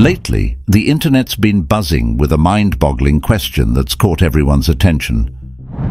Lately, the internet's been buzzing with a mind-boggling question that's caught everyone's attention.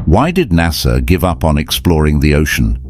Why did NASA give up on exploring the ocean?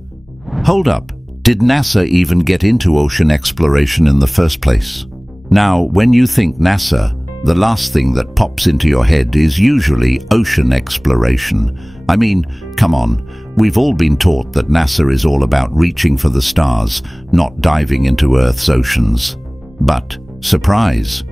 Hold up, did NASA even get into ocean exploration in the first place? Now, when you think NASA, the last thing that pops into your head is usually ocean exploration. I mean, come on, we've all been taught that NASA is all about reaching for the stars, not diving into Earth's oceans. But Surprise!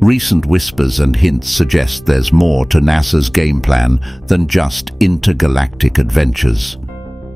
Recent whispers and hints suggest there's more to NASA's game plan than just intergalactic adventures.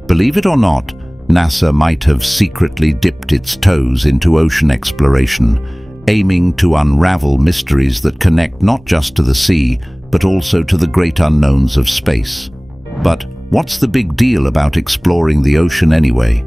Believe it or not, NASA might have secretly dipped its toes into ocean exploration, aiming to unravel mysteries that connect not just to the sea, but also to the great unknowns of space. But what's the big deal about exploring the ocean anyway?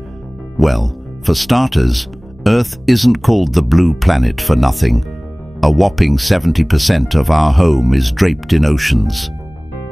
Well, for starters, Earth isn't called the blue planet for nothing. A whopping 70% of our home is draped in oceans.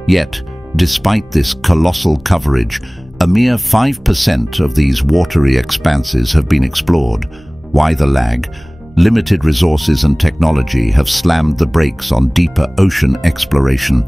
Yet, despite this colossal coverage, a mere 5% of these watery expanses have been explored. Why the lag? Limited resources and technology have slammed the brakes on deeper ocean exploration.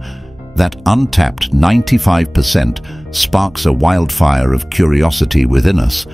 That untapped 95% sparks a wildfire of curiosity within us,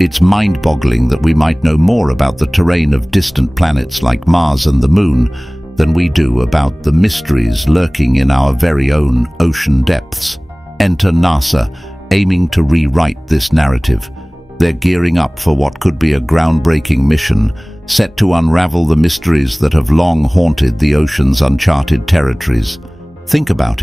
it's mind-boggling that we might know more about the terrain of distant planets like Mars and the Moon than we do about the mysteries lurking in our very own ocean depths. Enter NASA, aiming to rewrite this narrative. They're gearing up for what could be a groundbreaking mission, set to unravel the mysteries that have long haunted the ocean's uncharted territories. Think about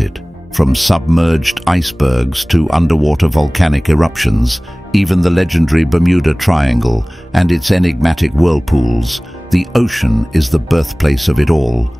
it. From submerged icebergs to underwater volcanic eruptions, even the legendary Bermuda Triangle and its enigmatic whirlpools, the ocean is the birthplace of it all.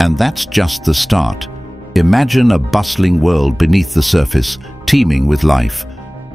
And that's just the start. Imagine a bustling world beneath the surface, teeming with life.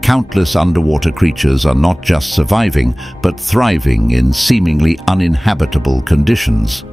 Countless underwater creatures are not just surviving, but thriving in seemingly uninhabitable conditions.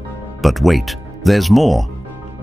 But wait, there's more.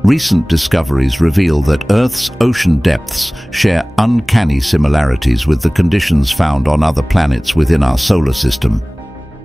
Recent discoveries reveal that Earth's ocean depths share uncanny similarities with the conditions found on other planets within our solar system.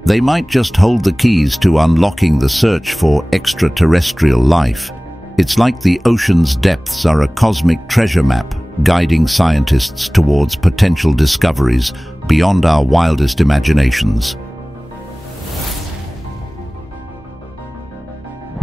They might just hold the keys to unlocking the search for extraterrestrial life. It's like the ocean's depths are a cosmic treasure map, guiding scientists towards potential discoveries beyond our wildest imaginations.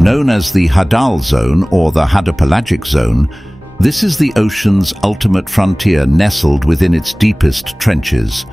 Known as the Hadal Zone or the Hadopelagic Zone, this is the ocean's ultimate frontier nestled within its deepest trenches.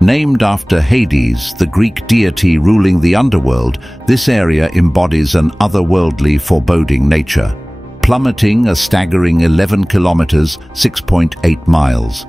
Named after Hades, the Greek deity ruling the underworld, this area embodies an otherworldly foreboding nature, plummeting a staggering 11 kilometers, 6.8 miles.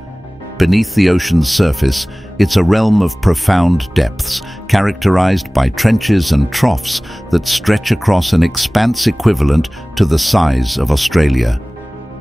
Beneath the ocean's surface, it's a realm of profound depths, characterized by trenches and troughs that stretch across an expanse equivalent to the size of Australia.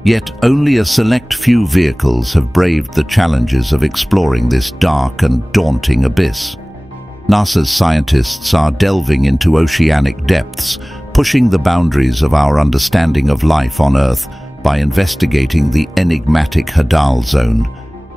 Yet only a select few vehicles have braved the challenges of exploring this dark and daunting abyss. NASA's scientists are delving into oceanic depths, pushing the boundaries of our understanding of life on Earth by investigating the enigmatic Hadal Zone,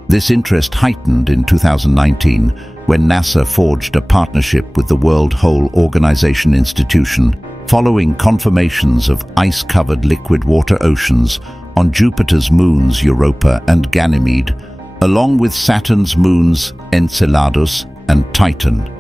this interest heightened in 2019 when NASA forged a partnership with the Woods Hole Oceanographic Institution following confirmations of ice-covered liquid water oceans on Jupiter's moons Europa and Ganymede, along with Saturn's moons Enceladus and Titan.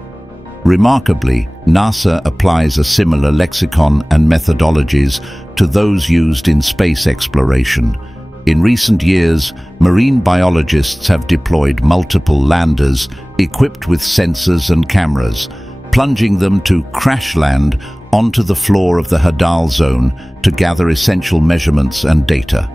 Remarkably, NASA applies a similar lexicon and methodologies to those used in space exploration, in recent years, marine biologists have deployed multiple landers equipped with sensors and cameras, plunging them to crash land onto the floor of the Hadal zone to gather essential measurements and data.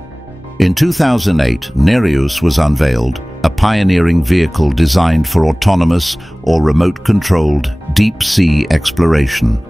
In 2008, Nereus was unveiled, a pioneering vehicle designed for autonomous or remote-controlled deep-sea exploration.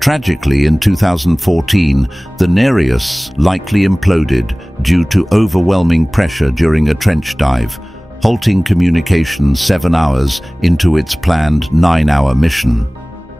Tragically, in 2014, the Nereus likely imploded due to overwhelming pressure during a trench dive, halting communication seven hours into its planned nine-hour mission.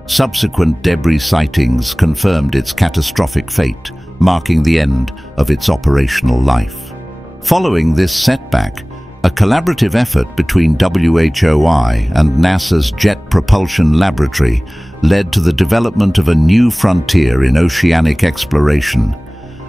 Subsequent debris sightings confirmed its catastrophic fate, marking the end of its operational life. Following this setback, a collaborative effort between WHOI and NASA's Jet Propulsion Laboratory led to the development of a new frontier in oceanic exploration,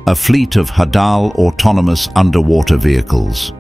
a fleet of Hadal autonomous underwater vehicles.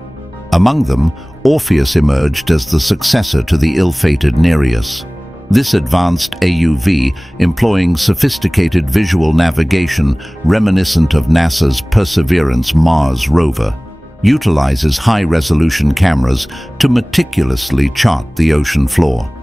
Among them, Orpheus emerged as the successor to the ill-fated Nereus. This advanced AUV, employing sophisticated visual navigation reminiscent of NASA's Perseverance Mars rover, utilizes high-resolution cameras to meticulously chart the ocean floor.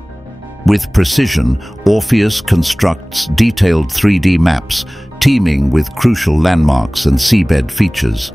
With precision, Orpheus constructs detailed 3D maps teeming with crucial landmarks and seabed features.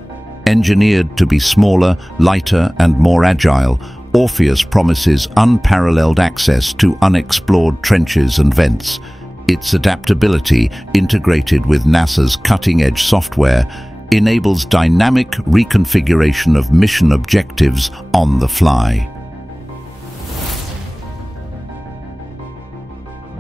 Engineered to be smaller, lighter and more agile, Orpheus promises unparalleled access to unexplored trenches and vents. Its adaptability, integrated with NASA's cutting-edge software, enables dynamic reconfiguration of mission objectives on the fly.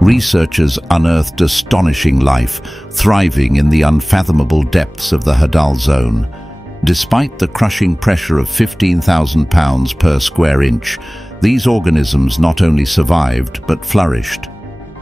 Researchers unearthed astonishing life, thriving in the unfathomable depths of the Hadal Zone. Despite the crushing pressure of 15,000 pounds per square inch, these organisms not only survived but flourished.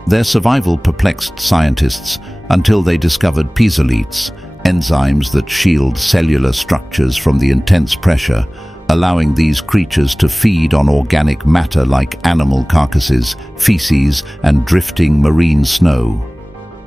Their survival perplexed scientists until they discovered piezolytes, enzymes that shield cellular structures from the intense pressure, allowing these creatures to feed on organic matter like animal carcasses, feces and drifting marine snow.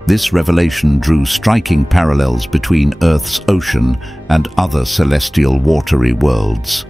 This revelation drew striking parallels between Earth's ocean and other celestial watery worlds.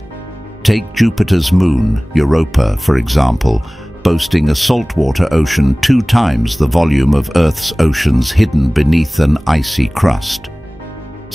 Take Jupiter's moon, Europa, for example, boasting a saltwater ocean two times the volume of Earth's oceans hidden beneath an icy crust.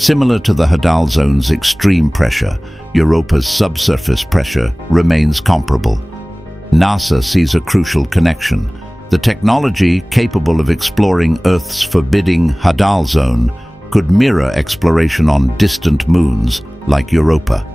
Similar to the Hadal Zone's extreme pressure, Europa's subsurface pressure remains comparable. NASA sees a crucial connection, the technology capable of exploring Earth's forbidding Hadal zone could mirror exploration on distant moons like Europa.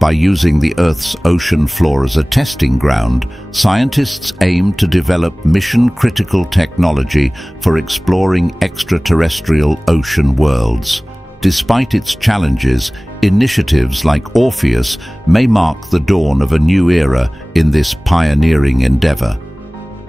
By using the Earth's ocean floor as a testing ground, scientists aim to develop mission-critical technology for exploring extraterrestrial ocean worlds. Despite its challenges, initiatives like Orpheus may mark the dawn of a new era in this pioneering endeavor.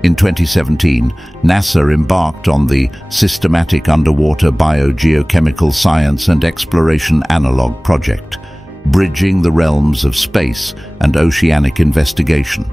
In 2017, NASA embarked on the Systematic Underwater Biogeochemical Science and Exploration Analog Project, bridging the realms of space and oceanic investigation.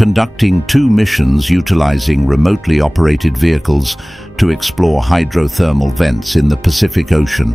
Conducting two missions utilizing remotely operated vehicles to explore hydrothermal vents in the Pacific Ocean,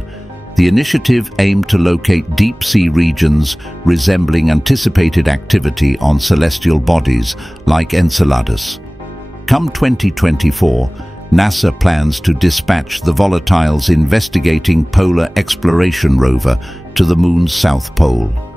the initiative aimed to locate deep-sea regions resembling anticipated activity on celestial bodies like Enceladus. Come 2024, NASA plans to dispatch the Volatiles investigating Polar Exploration Rover to the Moon's South Pole.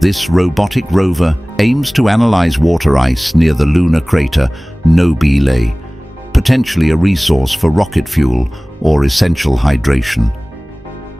This robotic rover aims to analyze water ice near the lunar crater Nobile, potentially a resource for rocket fuel or essential hydration.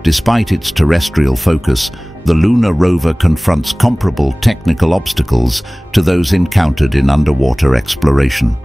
Despite its terrestrial focus, the lunar rover confronts comparable technical obstacles to those encountered in underwater exploration.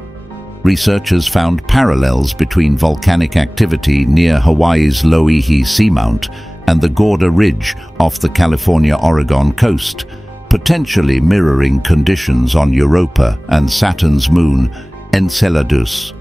Researchers found parallels between volcanic activity near Hawaii's Loihi Seamount and the Gorda Ridge off the California-Oregon coast, potentially mirroring conditions on Europa and Saturn's moon, Enceladus.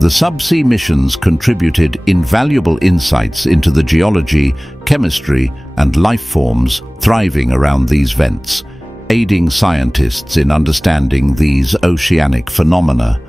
The subsea missions contributed invaluable insights into the geology, chemistry and life forms thriving around these vents, aiding scientists in understanding these oceanic phenomena.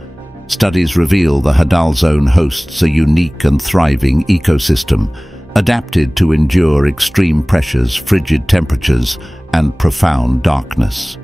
Studies reveal the Hadal Zone hosts a unique and thriving ecosystem, adapted to endure extreme pressures, frigid temperatures and profound darkness.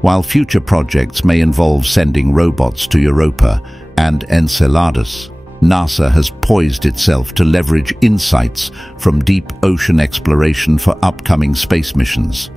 While future projects may involve sending robots to Europa, and Enceladus, NASA has poised itself to leverage insights from deep ocean exploration for upcoming space missions.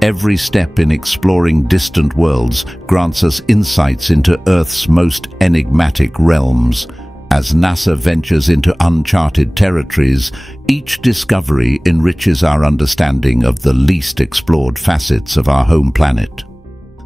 Every step in exploring distant worlds grants us insights into Earth's most enigmatic realms. As NASA ventures into uncharted territories, each discovery enriches our understanding of the least explored facets of our home planet.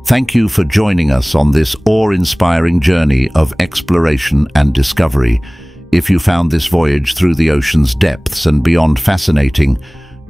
Thank you for joining us on this awe-inspiring journey of exploration and discovery. If you found this voyage through the ocean's depths and beyond fascinating,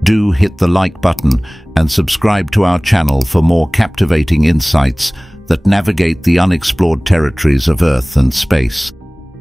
do hit the like button and subscribe to our channel for more captivating insights that navigate the unexplored territories of Earth and space.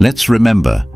Let's remember,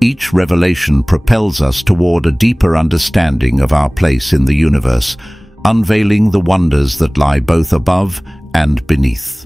each revelation propels us toward a deeper understanding of our place in the universe, unveiling the wonders that lie both above and beneath.